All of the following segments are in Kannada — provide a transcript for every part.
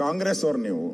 ಕಾಂಗ್ರೆಸ್ ಅವ್ರು ನೀವು.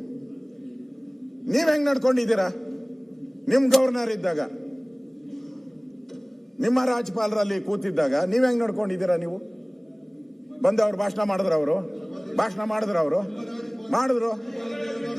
ನೀವ್ ಹೆಂಗ್ ನಡ್ಕೊಂಡಿದ್ದೀರಾ? ನಿಮ್ ಗವರ್ನರ್ ಇದ್ದಾಗ. ನಿಮ್ಮ ರಾಜ್ಯಪಾಲರಲ್ಲಿ ಕೂತಿದ್ದಾಗ ನೀವ್ ಹೆಂಗ್ ನಡ್ಕೊಂಡಿದ್ದೀರಾ ನೀವು? ಬಂದು ಅವ್ರು ಭಾಷಣ ಮಾಡಿದ್ರ ಅವರು? ಭಾಷಣ ಮಾಡಿದ್ರ ಅವರು? ಮಾಡಿದ್ರು.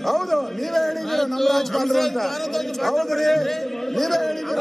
ಹೌದು, ನೀವೇ ಹೇಳಿದ್ದೀರ ನಮ್ಮ ರಾಜ್ಯಪಾಲರು ಅಂತ. ಹೌದು ರೀ. ನೀವೇ ಹೇಳಿದ್ದೀರ.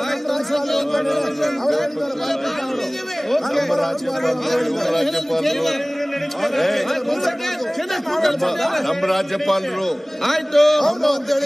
ನಮ್ಮ ರಾಜ್ಯಪಾಲರು ಆಯ್ತು.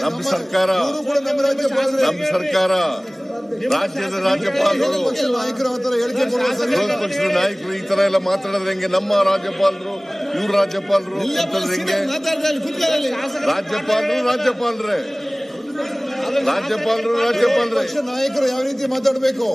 ನಮ್ಮ ಸರ್ಕಾರ ನಮ್ಮ ಸರ್ಕಾರ ರಾಜ್ಯದ ರಾಜ್ಯಪಾಲರು ವಿರೋಧ ಪಕ್ಷದ ನಾಯಕರು ಈ ತರ ಎಲ್ಲ ಮಾತಾಡಿದ್ರೆ ಹೆಂಗೆ? ನಮ್ಮ ರಾಜ್ಯಪಾಲರು ಇವ್ರ ರಾಜ್ಯಪಾಲರು ಹೆಂಗೆ? ರಾಜ್ಯಪಾಲರು ರಾಜ್ಯಪಾಲರೇ. ರಾಜ್ಯಪಾಲರು ರಾಜ್ಯಪಾಲರೇ. ಪಕ್ಷ ನಾಯಕರು ಯಾವ ರೀತಿ ಮಾತಾಡಬೇಕು?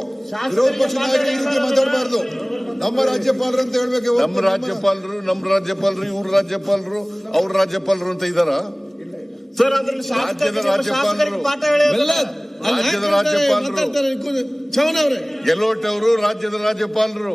ವಿರೋಧ ಪಕ್ಷ ನಾಯಕರು ಈ ರೀತಿ ಮಾತಾಡಬಾರ್ದು. ನಮ್ಮ ರಾಜ್ಯಪಾಲರು ಅಂತ ಹೇಳ್ಬೇಕು ನಮ್ಮ ರಾಜ್ಯಪಾಲರು ನಮ್ಮ ರಾಜ್ಯಪಾಲರು ಇವ್ರ ರಾಜ್ಯಪಾಲರು ಅವ್ರ ರಾಜ್ಯಪಾಲರು ಅಂತ ಇದಾರ? ಸರ್ ಅದ್ರಲ್ಲಿ ರಾಜ್ಯದ ರಾಜ್ಯಪಾಲರು. ರಾಜ್ಯದ ರಾಜ್ಯಪಾಲರು. ಚವನ್ ಅವ್ರೆ. ಗೆಲೋಟ್ ಅವರು ರಾಜ್ಯದ ರಾಜ್ಯಪಾಲರು.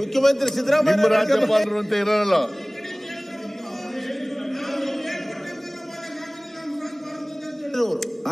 ಮುಖ್ಯಮಂತ್ರಿ ನಿಮ್ಮ ಸಿದ್ದರಾಮಯ್ಯ ರಾಜ್ಯಪಾಲರು ಅಂತ ಇರಲ್ಲ.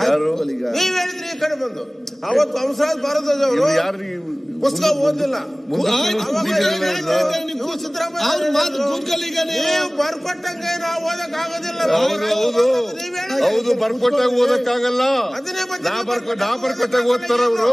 ಯಾರು? ನೀವ್ ಹೇಳಿದ್ರಿ ಈ ಕಡೆ ಬಂದು. ಅವತ್ತು ಹಂಸರಾಜ್ ಭಾರದ್ವಾಜ್ ಅವರು ಪುಸ್ತಕ ಓದಿಲ್ಲ ನೀವು. ಸಿದ್ದರಾಮಯ್ಯ ಹೇಳಿದ್ರು. ಬರ್ಕೊಟ್ಟಂಗೆ ನಾವು ಓದಕ್ ಆಗೋದಿಲ್ಲ ಹೌದು. ಹೌದು ನೀವ್ ಹೇಳಿದ್ರಿ. ಹೌದು ಬರ್ಕೊಟ್ಟಾಗ ಓದಕ್ಕಾಗಲ್ಲ. ಅದನ್ನೇ ನಾ ಬರ್ಕೊಟ್ಟಾಗ ಓದ್ತಾರ ಅವರು.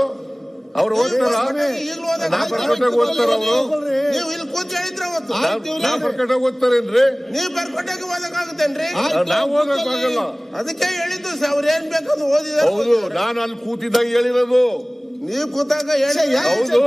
ಅವ್ರು ಓದ್ತಾರ ಓದಕ್ ನಾ. ಬರ್ಕೊಟ್ಟಾಗ ಓದ್ತಾರ ಅವರು? ನೀವು ಇಲ್ಲಿ ಕೂತ್ ಹೇಳಿದ್ರ ಅವತ್ತು. ನಾ ಬರ್ಕೊಟ್ಟಾಗ ಓದ್ತಾರೇನ್ರಿ ನೀವು ಬರ್ಕೊಟ್ಟಾಗ ಓದಕ್ ಆಗುತ್ತೇನ್ರಿ ನಾವ್ ಓದಕ್ಕಾಗಲ್ಲ ಅದಕ್ಕೆ ಹೇಳಿದ್ದು ಸ- ಅವ್ರು ಏನ್ ಬೇಕಂತ ಓದಿದ ಹೌದು ನಾನು ಅಲ್ಲಿ ಕೂತಿದ್ದಾಗ ಹೇಳಿರೋದು. ನೀವು ಕೂತಾಗ ಹೌದು.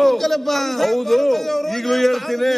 ಹೌದು. ಈಗಲೂ ಹೇಳ್ತೀನಿ.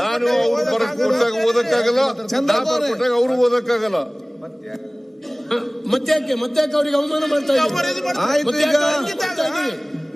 ನಾನು ಅವ್ರು ಬರ್ಕೊಟ್ಟಾಗ ಓದಕ್ಕಾಗಲ್ಲ. ನಾ ಬರ್ಕೊಟ್ಟಾಗ ಅವ್ರು ಓದಕ್ಕಾಗಲ್ಲ. ಮತ್ತೆ ಯಾಕೆ ಮತ್ತೆ ಯಾಕೆ ಅವ್ರಿಗೆ ಅವಮಾನ ಮಾಡ್ತಾ ಈಗ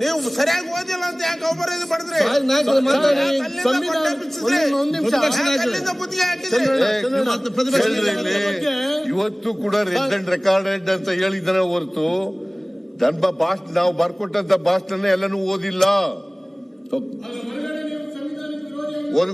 ನೀವು ಸರಿಯಾಗಿ ಓದಿಲ್ಲ ಅಂತ ಯಾಕೆ ಅವಮರ್ಯಾದೆ ಮಾಡಿದ್ರಿ? ಇವತ್ತು ಕೂಡ ರೆಡ್ ಅಂಡ್ ರೆಕಾರ್ಡೆಡ್ ಅಂತ ಹೇಳಿದ್ದಾನೆ ಹೊರತು. ನನ್ನ ಭಾಷಣ ನಾವು ಬರ್ಕೊಟ್ಟಂತ ಭಾಷಣ ಎಲ್ಲನೂ ಓದಿಲ್ಲ.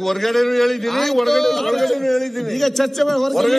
ಹೊರಗಡೆನೂ ಹೇಳಿದ್ದೀನಿ. ಹೊರಗಡೆ ಹೊರಗಡೆನು ಹೇಳಿದ್ದೀನಿ ಈಗ ಚರ್ಚೆ ಹೊರಗಡೆ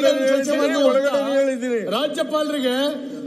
ಹೇಳಿದ್ದೀನಿ, ರಾಜ್ಯಪಾಲರಿಗೆ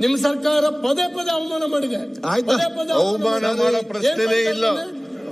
ನಿಮ್ಮ ಸರ್ಕಾರ ಪದೇ ಪದೇ ಅವಮಾನ ಮಾಡಿದೆ ಪದೇ ಪದೇ ಅವಮಾನ. ಮಾಡೋ ಏನ್ ಪ್ರಶ್ನೆನೇ ಇಲ್ಲ?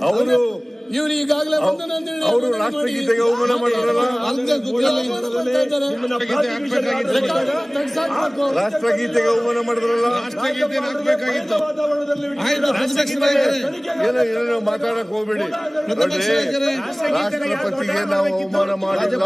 ಅವರು ಇವ್ರು ಈಗಾಗಲೇ ಬಂಧನ ಅಂತ ಹೇಳಿ ಅವರು ರಾಷ್ಟ್ರಗೀತೆಗೆ ಅವಮಾನ ತೆಗ್ಸಾಕ್ಬೇಕು. ರಾಷ್ಟ್ರಗೀತೆಗೆ ಅವಮಾನ ಮಾಡಿದ್ರಲ್ಲ. ಏನೋ ಏನೋ ಮಾತಾಡಕ್ ಹೋಗ್ಬೇಡಿ. ರಾಷ್ಟ್ರಪತಿಗೆ ನಾವು ಅವಮಾನ ಮಾಡಿಲ್ಲ.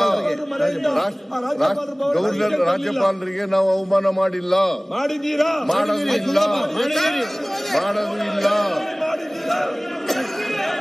ಗವರ್ನರ್ ರಾಜ್ಯಪಾಲರಿಗೆ ನಾವು ಅವಮಾನ ಮಾಡಿಲ್ಲ. ಮಾಡಿದ್ದೀರಾ? ಮಾಡೋದು ಇಲ್ಲ. ಮಾಡೋದು ಇಲ್ಲ.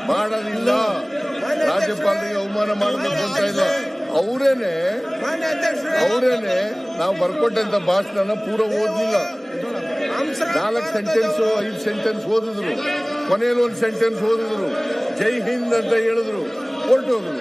ಮಾಡೋದಿಲ್ಲ ರಾಜ್ಯಪಾಲರಿಗೆ ಅವಮಾನ ಮಾಡಬೇಕು ಅಂತ ಇಲ್ಲ. ಅವರೇನೆ ಅವರೇನೆ ನಾವು ಬರ್ಕೊಟ್ಟಂತ ಭಾಷಣನ ಪೂರ ಓದಲಿಲ್ಲ ನಾಲ್ಕು ಸೆಂಟೆನ್ಸ್ ಐದು ಸೆಂಟೆನ್ಸ್ ಓದಿದ್ರು. ಕೊನೆಯಲ್ಲಿ ಒಂದು ಸೆಂಟೆನ್ಸ್ ಓದಿದ್ರು. ಜೈ ಹಿಂದ್ ಅಂತ ಹೇಳಿದ್ರು. ಹೊರಟೋದ್ರು.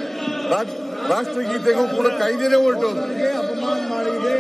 ರಾಷ್ಟ್ರ- ರಾಷ್ಟ್ರಗೀತೆಗೂ ಕೂಡ ಕಾಯ್ದೆನೆ ಹೊರಟೋದ್ರು.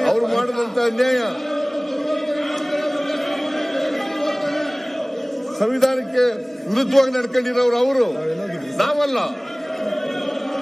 ಅವ್ರು ಮಾಡಿದಂತ ಅನ್ಯಾಯ. ಸಂವಿಧಾನಕ್ಕೆ ವಿರುದ್ಧವಾಗಿ ನಡ್ಕೊಂಡಿರೋರು ಅವರು. ನಾವಲ್ಲ.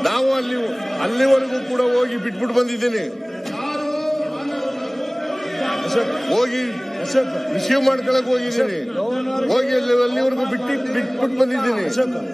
ನಾವು ಅಲ್ಲಿ, ಅಲ್ಲಿವರೆಗೂ ಕೂಡ ಹೋಗಿ ಬಿಟ್ಬಿಟ್ಟು ಬಂದಿದ್ದೀನಿ. ಹೋಗಿ ರಿಸೀವ್ ಮಾಡ್ಕೊಳಕ್ ಹೋಗಿದ್ದೀನಿ. ಹೋಗಿ ಅಲ್ಲಿ, ಅಲ್ಲಿವರೆಗೂ ಬಿಟ್ಟು, ಬಿಟ್ಬಿಟ್ಟು ಬಂದಿದ್ದೀನಿ.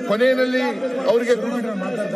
ಕೊನೆಯಲ್ಲಿ ಅವರಿಗೆ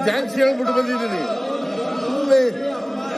ಥ್ಯಾಂಕ್ಸ್ ಹೇಳ್ಬಿಟ್ಟು ಬಂದಿದ್ದೀನಿ.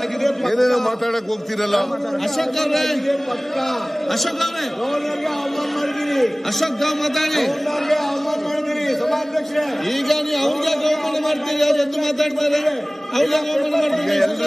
ಏನೇನೋ ಮಾತಾಡಕ್ ಹೋಗ್ತಿರಲ್ಲ. ಅಶೋಕ್ ಅವ್ರೆ. ಅಶೋಕ್ ಅವ್ರೆ. ಅಶೋಕ್ ತಾವ್ ಮಾತಾಡಿ. ಈಗ ನೀವು ಅವ್ರಿಗೆ ಅವಮಾನ ಮಾಡ್ತೀರಿ ಅವ್ರು ಎದ್ದು ಮಾತಾಡ್ತಾರೆ ಅವ್ರಿಗೆ ಅವಮಾನ ಮಾಡ್ತೀರಿ ಎಲ್ಲ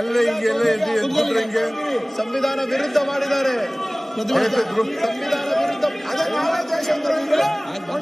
ಎಲ್ಲ ಎದ್ದು ಎದ್ಬಿಟ್ರೆ ಹಿಂಗೆ ಸಂವಿಧಾನ ವಿರುದ್ಧ ಮಾಡಿದ್ದಾರೆ. ಸಂವಿಧಾನ ವಿರುದ್ಧ ಅದೇ ನಾವೇ ದೇಶ ವಿರೋಧಿಗಳು. ಆಯ್ತು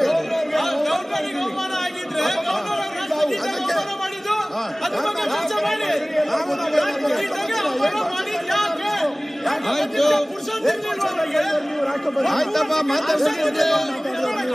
ಆಯ್ತಪ್ಪ ಮಾತಾಡಿ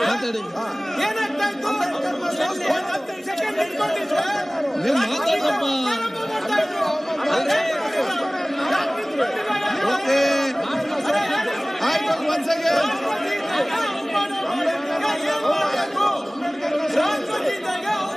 ಮಾತಾಡಿ. ನೀವು ಮಾತಾಡಪ್ಪ ಓಕೆ. ಆಯ್ತು ಒಂದ್ ಸೆಕೆಂಡ್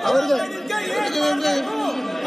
ಅವ್ರಿಗೆ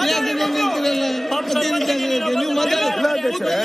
ಯಾಕೆ ನೀವು ನಿಂತಿರಲ್ಲ ಮತ್ತೇನು ಜಾಗ ನೀವು ಮಾತಾಡಿ ಅಧ್ಯಕ್ಷರೇ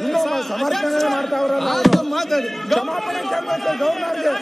ಇನ್ನೂ ಸಮರ್ಥನೆ ಮಾಡ್ತಾವ್ರಲ್ಲ ಅವ್ರು. ಆಯ್ತು ಮಾತಾಡಿ ಕ್ಷಮಾಪಣೆ ಕೇಳ್ಬೇಕು ಗವರ್ನರ್ಗೆ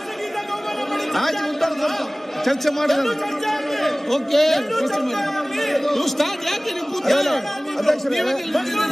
ಆಯ್ತು ಉತ್ತರ ಕೊಡ್ತಾ ಚರ್ಚೆ ಮಾಡೋಣ ಓಕೆ ಚರ್ಚೆ ಮಾಡಿ ನೀವು ಸ್ಟಾರ್ಟ್ ಯಾಕೆ ನೀವು ಕೂತ್ಕೊಳ್ಳಿ ಅಧ್ಯಕ್ಷರೇ ನೀವೇ ನಿಲ್ಸಿದ್ದೀರಿ.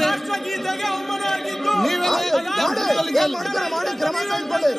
ನೀವೇ ಆಯ್ತು, ಮಾಡಿ, ಕೂತ್ಕೊಳ್ಳಿ ಏನ್ ಮಾಡ್ತೀರಾ ಮಾಡಿ ಕ್ರಮ ಕೈಗೊಳ್ಳಿ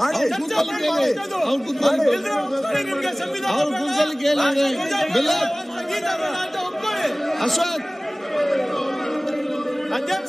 ಮಾಡಿ ಅವ್ರು ಕೂತ್ಕೊಳ್ಳಿ ಕೇಳಿ ಅವ್ರು ಕೂತ್ಕೊಳ್ಳಿ ಅವ್ರು ಕೂತ್ಕೊಳ್ಳಿ ಕೇಳಿ ಬೆಲ್ಲ ಅಶೋಕ್.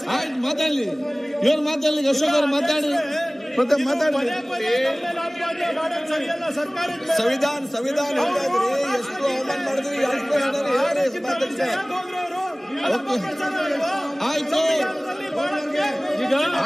ಆಯ್ತು ಮಾತಾಡ್ಲಿ. ಇವ್ರು ಮಾತಾಡ್ಲಿ ಅಶೋಕ್ ಅವ್ರು ಮಾತಾಡಿ. ಮತ್ತೆ ಮಾತಾಡಿ ಸಂವಿಧಾನ ಸಂವಿಧಾನ ಹೇಳ್ತಾ ಇದ್ರಿ. ಎಷ್ಟು ಅವಮಾನ ಮಾಡಿದ್ರಿ ಎಷ್ಟು ಹೇಳಿದ್ರಿ ಮಾತಾಡ್ಸಿ. ಆಯ್ತು.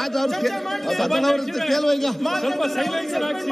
ಆಯ್ತು ಅವ್ರು ಕೇ- ಸದನ ಅವ್ರ ಹತ್ರ ಕೇಳುವ ಈಗ. ಸ್ವಲ್ಪ ಸೈಲೆನ್ಸರ್ ಹಾಕ್ಸಿ.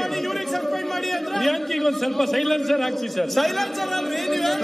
ಪ್ರಿಯಾಂಕಿಗೆ ಒಂದು ಸ್ವಲ್ಪ ಸೈಲೆನ್ಸರ್ ಹಾಕ್ಸಿ ಸರ್.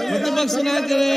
ಪ್ರತಿಪಕ್ಷ ನಾಯಕರೇ.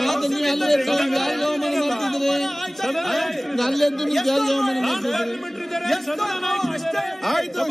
ಮಾತು ನೀವು ಅವಮಾನ ಮಾಡ್ತಿದ್ರಿ. ಅಲ್ಲೆದ್ದು ನೀವು ಅವಮಾನ ಮಾಡ್ತಿದ್ರಿ. ಆಯ್ತು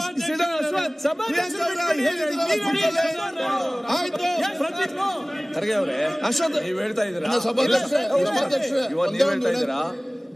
ಖರ್ಗೆ ಅವರೇ ಅಶ್ವಥ್ ನೀವ್ ಹೇಳ್ತಾ ಇದ್ದೀರಾ? ಸಭಾಧ್ಯಕ್ಷರೇ, ಸಭಾಧ್ಯಕ್ಷರೇ, ನೀವ್ ಹೇಳ್ತಾ ಇದ್ದೀರಾ?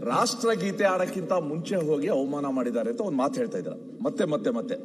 ರಾಷ್ಟ್ರಗೀತೆ ಆಡಕ್ಕಿಂತ ಮುಂಚೆ ಹೋಗಿ ಅವಮಾನ ಮಾಡಿದ್ದಾರೆ ಅಂತ ಒಂದು ಮಾತು ಹೇಳ್ತಾ ಇದ್ದೀರಾ? ಮತ್ತೆ ಮತ್ತೆ ಮತ್ತೆ.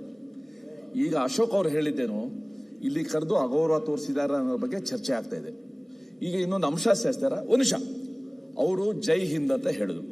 ಈಗ ಅಶೋಕ್ ಅವ್ರು ಹೇಳಿದ್ದೇನು ಇಲ್ಲಿ ಕರೆದು ಅಗೌರವ ತೋರಿಸಿದ್ದಾರೆ ಅನ್ನೋ ಬಗ್ಗೆ ಚರ್ಚೆ ಆಗ್ತಾ ಇದೆ. ಈಗ ಇನ್ನೊಂದು ಅಂಶ ಸೇರಿಸ್ತಾರ? ಒಂದು ಅವರು ಜೈ ಹಿಂದ್ ಅಂತ ಹೇಳಿದ್ರು.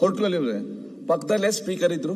ಹೋಟ್ಲಲ್ಲಿ ಪಕ್ಕದಲ್ಲೇ ಸ್ಪೀಕರ್ ಇದ್ರು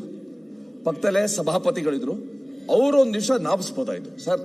ಪಕ್ಕದಲ್ಲೇ ಸಭಾಪತಿಗಳಿದ್ರು. ಅವರು ಒಂದು ನಿಮಿಷ ನಾಪಿಸ್ಬೋದಾಯ್ತು ಸರ್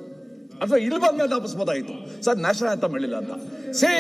ಅಥವಾ ಇಲ್ಲಿ ಬಂದ್ಮೇಲೆ ನಾಪಿಸ್ಬೋದಾಯ್ತು ಸರ್ ನ್ಯಾಷನಲ್ ಅಂತ ಹೇಳಿಲ್ಲ ಅಂತ. ಸೇ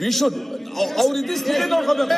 ವಿ ಶುಡ್ ಅವ್ರ ಇದ್ದು ಸ್ಥಿತಿ ನೋಡ್ಕೋಬೇಕು.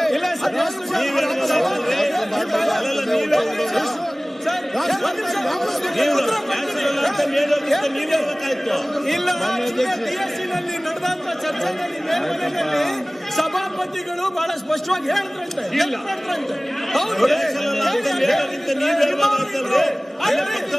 ಇಲ್ಲ ನಲ್ಲಿ ನಡೆದಂತ ಚರ್ಚೆಯಲ್ಲಿ ಸಭಾಪತಿಗಳು ಬಹಳ ಸ್ಪಷ್ಟವಾಗಿ ಹೇಳಿದ್ರಂತೆ. ಹೇಳಿದ್ರಂತೆ. ಹೌದು. ಆಯ್ತು.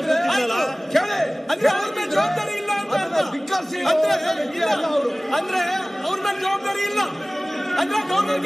ಕೇಳಿ. ಅಂದ್ರೆ ಅವ್ರ ಮೇಲೆ ಜವಾಬ್ದಾರಿ ಇಲ್ಲ. ಅಂದ್ರೆ ಇಲ್ಲ. ಅಂದ್ರೆ ಅವ್ರ ಮೇಲೆ ಜವಾಬ್ದಾರಿ ಇಲ್ಲ. ಅಂದ್ರೆ ಗೌರ್ಮೆಂಟ್.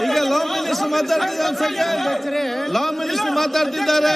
ಈಗ ಲಾ ಮಿನಿಸ್ಟರ್ ಮಾತಾಡ್ತಿದ್ದಾರೆ ಲಾ ಮಿನಿಸ್ಟರ್ ಮಾತಾಡ್ತಿದ್ದಾರೆ?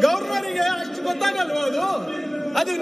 ಗವರ್ನರಿಗೆ ಅಷ್ಟು ಗೊತ್ತಾಗಲ್ವಾ ಅದು? ಅದು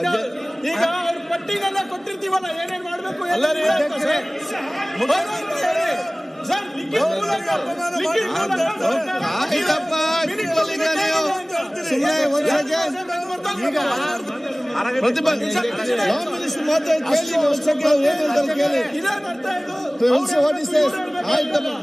ಈಗ ಅವ್ರ ಪಟ್ಟಿಗೆಲ್ಲ ಕೊಟ್ಟಿರ್ತೀವಲ್ಲ ಏನೇನ್ ಮಾಡ್ಬೇಕು ಎಲ್ಲ ಸರ್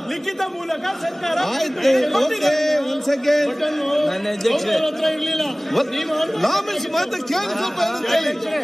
ಲಿಖಿತ ಮೂಲಕ ಸರ್ಕಾರ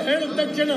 ಹೇಳಿದ ತಕ್ಷಣ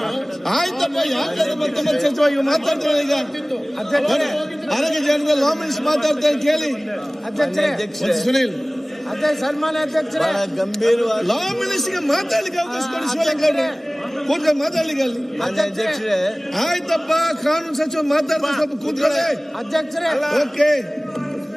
ಆಯ್ತಪ್ಪ ಯಾಕಂದ್ರೆ ಮತ್ತೆ ಮತ್ತೆ ಚರ್ಚೆ ಈಗ? ಮಾತಾಡ್ತಾರೆ ಈಗ ಆರೋಗ್ಯ ಜನದ ಲಾ ಮಿನಿಸ್ಟರ್ ಮಾತಾಡ್ತಾರೆ ಕೇಳಿ. ಸಲ್ಮಾನ್ ಸುನೀಲ್. ಬಹಳ ಗಂಭೀರವಾಗಿ ಲಾ ಮಿನಿಸ್ಟರ್ಗೆ ಮಾತಾಡ್ಲಿಕ್ಕೆ ಅವಕಾಶ ಕೊಡಿ ಶಿವಲಿಂಗೌಡ್ರೆ ಕೂತ್ಕೊಂಡು ಮಾತಾಡ್ಲಿಕ್ಕೆ ಅಲ್ಲಿ. ಅಧ್ಯಕ್ಷರೇ. ಆಯ್ತಪ್ಪ ಕಾನೂನು ಸಚಿವ ಮಾತಾಡ್ತಾರೆ ಸ್ವಲ್ಪ ಕೂತ್ಕೊಳ್ಳಿ. ಅಧ್ಯಕ್ಷರೇ. ಓಕೆ.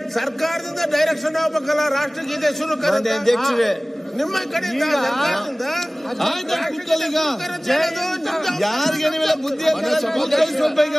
ಸರ್ಕಾರದಿಂದ ಡೈರೆಕ್ಷನ್ ಹೋಗ್ಬೇಕಲ್ಲ ರಾಷ್ಟ್ರಗೀತೆ ಶುರು ಅಧ್ಯಕ್ಷರೇ. ನಿಮ್ಮ ಜವಾಬ್ದಾರಿ. ಯಾರಿಗೆ ನೀವೆಲ್ಲ ಬುದ್ಧಿ ಸ್ವಲ್ಪ ಈಗ.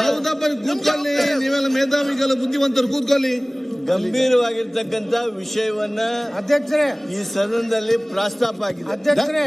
ಹೌದಪ್ಪ ಕೂತ್ಕೊಳ್ಳಿ. ನೀವೆಲ್ಲ ಮೇಧಾವಿಗಳು ಬುದ್ಧಿವಂತರು ಕೂತ್ಕೊಳ್ಳಿ. ಗಂಭೀರವಾಗಿರ್ತಕ್ಕಂತ ವಿಷಯವನ್ನ ಅಧ್ಯಕ್ಷರೇ ಈ ಸದನದಲ್ಲಿ ಪ್ರಸ್ತಾಪ ಆಗಿದೆ. ಅಧ್ಯಕ್ಷರೇ.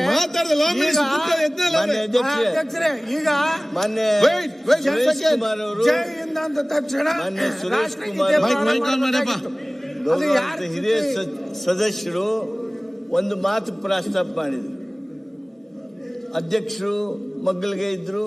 ಅಧ್ಯಕ್ಷರೇ ಈಗ ಮಾನ್ಯ ಸುರೇಶ್ ಕುಮಾರ್ ಅವರು ಅಂದ ತಕ್ಷಣ ಮಾನ್ಯ ಸುರೇಶ್ ಕುಮಾರ್ ಹಿರಿಯ ಸ- ಸದಸ್ಯರು ಒಂದು ಮಾತು ಪ್ರಸ್ತಾಪ ಮಾಡಿದ್ರು. ಅಧ್ಯಕ್ಷರು ಮಗ್ಗಲಿಗೆ ಇದ್ರು.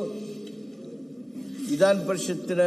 ವಿಧಾನ ಪರಿಷತ್ತಿನ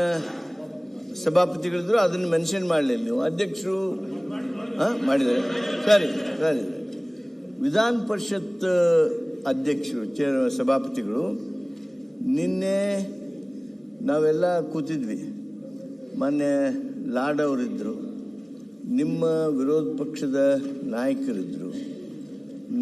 ಸಭಾಪತಿಗಳಿದ್ರು ಅದನ್ನು ಮೆನ್ಷನ್ ಮಾಡಲಿಲ್ಲ ನೀವು. ಅಧ್ಯಕ್ಷರು, ಹಾಂ, ಮಾಡಿದ್ದಾರೆ. ಸರಿ ಸರಿ. ವಿಧಾನ ಪರಿಷತ್ ಅಧ್ಯಕ್ಷರು ಚೇರ್ ಸಭಾಪತಿಗಳು, ನಿನ್ನೆ ನಾವೆಲ್ಲ ಕೂತಿದ್ವಿ. ಮೊನ್ನೆ ಲಾಡ್ ಅವರಿದ್ದರು ನಿಮ್ಮ ವಿರೋಧ ಪಕ್ಷದ ನಾಯಕರಿದ್ದರು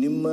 ನಿಮ್ಮ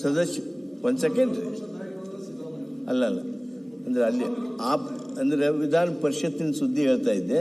ಸದಸ್ಯ, ಒಂದು ಸೆಕೆಂಡ್ ಅಲ್ಲ ಅಲ್ಲ. ಅಂದರೆ ಅಲ್ಲಿ ಆ ಅಂದರೆ ವಿಧಾನ ಪರಿಷತ್ತಿನ ಸುದ್ದಿ ಹೇಳ್ತಾ ಇದ್ದೆ.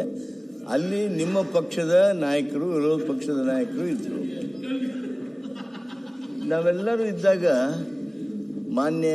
ಅಲ್ಲಿ ನಿಮ್ಮ ಪಕ್ಷದ ನಾಯಕರು, ವಿರೋಧ ಪಕ್ಷದ ನಾಯಕರು ಇದ್ದರು ನಾವೆಲ್ಲರೂ ಇದ್ದಾಗ ಮಾನ್ಯ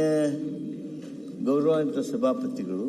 ಗೌರವಾನ್ವಿತ ಸಭಾಪತಿಗಳು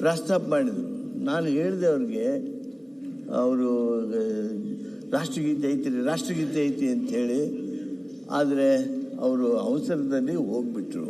ಪ್ರಸ್ತಾಪ ಮಾಡಿದರು. ನಾನು ಹೇಳಿದೆ ಅವ್ರಿಗೆ, ಅವರು ರಾಷ್ಟ್ರಗೀತೆ ಐತಿ ರಾಷ್ಟ್ರಗೀತೆ ಐತಿ ಅಂತೇಳಿ ಆದರೆ ಅವರು ಅವಸರದಲ್ಲಿ ಹೋಗ್ಬಿಟ್ರು.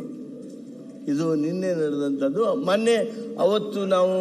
ಇದು ನಿನ್ನೆ ನಡೆದಂಥದ್ದು. ಮೊನ್ನೆ ಅವತ್ತು ನಾವು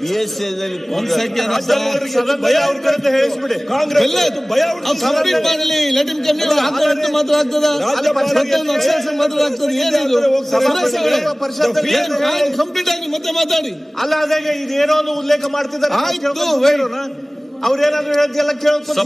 ಬಿ ಎಸ್ ಮತ್ತೆ ಮಾತಾಡಿ. ಅಲ್ಲ ಅದಾಗೆ ಇದೇನೋ ಒಂದು ಉಲ್ಲೇಖ ಮಾಡ್ತಿದ್ದಾರೆ ಅವ್ರೇನಾದ್ರು ಹೇಳ್ತಿಲ್ಲ ಕೇಳ್ತಾರೆ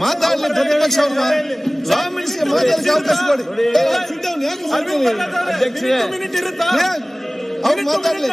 ಮಾತಾಡ್ಲಿ ಪ್ರತಿಪಕ್ಷ ಮಾತಾಡಕ್ಕೆ ಅವಕಾಶ ಕೊಡಿ ಅವ್ರು ಮಾತಾಡ್ಲಿ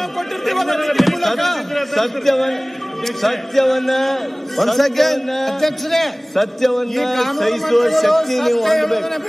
ಸತ್ಯವನ್ನ ಸತ್ಯವನ್ನ ಸತ್ಯವನ್ನ ಸಹಿಸುವ ಶಕ್ತಿ ನೀವು ಹೊಂದಬೇಕು.